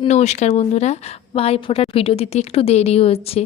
নমস্কার বন্ধুরা, ভাই ফোটার ভিডিও দিতে একটু দেরি হচ্ছে।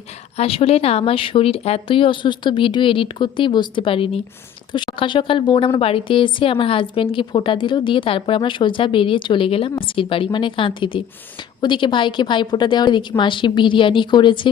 আসলে না, আমার শরীর এতই অসুস্থ, ভিডিও এডিট করতেই বসতে পারিনি। তো সকাল সকাল বোন আমার বাড়িতে এসে আমার হাজব্যান্ডকে ফোটা দিল, দিয়ে তারপর আমরা সোজা বেরিয়ে চলে গেলাম মাসির বাড়ি মানে কাঁথিতে। ওদিকে ভাইকে ভাই ফোটা দেওয়ার দেখি মাসি বিরিয়ানি করেছে।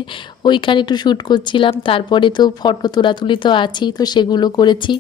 ওইখানে একটু শ্যুট করছিলাম, তারপরে তো ফটো তোলাতুলি তো আছেই, তো সেগুলো করেছি।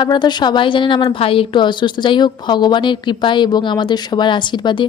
আপনারা তো সবাই জানেন, আমার ভাই একটু অসুস্থ। যাই হোক, ভগবানের কৃপায় এবং আমাদের সবার আশীর্বাদে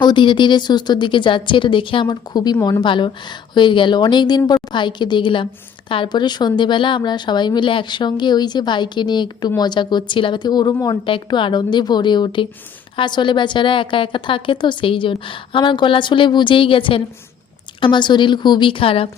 ও ধীরে ধীরে সুস্থর দিকে যাচ্ছে, এটা দেখে আমার খুবই মন ভালো হয়ে গেল। অনেক দিন পর ভাইকে দেখলাম। তারপরে সন্ধেবেলা আমরা সবাই মিলে একসঙ্গে ওই যে ভাইকে নিয়ে একটু মজা করছিলাম। এতে ওরও মনটা একটু আনন্দে ভরে ওঠে। আসলে বেচারা একা একা থাকে তো সেই জন্য। আমার গলা শুলে বুঝেই গেছেন, আমার শরীর খুবই খারাপ।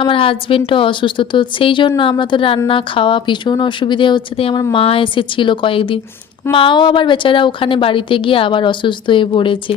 আমার হাজবেন্ডও অসুস্থ তো সেই জন্য আমরা তো রান্না, খাওয়া ভীষণ অসুবিধে হচ্ছে, তাই আমার মা এসেছিল কয়েকদিন। মাও আবার বেচারা ওখানে বাড়িতে গিয়ে আবার অসুস্থ হয়ে পড়েছে।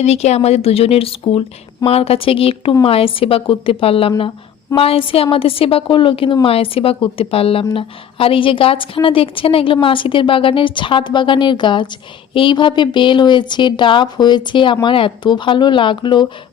এদিকে আমাদের দুজনের স্কুল। মার কাছে গিয়ে একটু মায়ের সেবা করতে পারলাম না। মা এসে আমাদের সেবা করল, কিন্তু মায়ের সেবা করতে পারলাম না। আর এই যে গাছখানা দেখছে না এগুলো মাসিদের বাগানের ছাদ বাগানের গাছ। এইভাবে বেল হয়েছে, ডাব হয়েছে, আমার এত ভালো লাগল।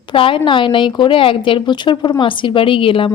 প্রায় নাই নাই করে এক দেড় বছর পর মাসির বাড়ি গেলাম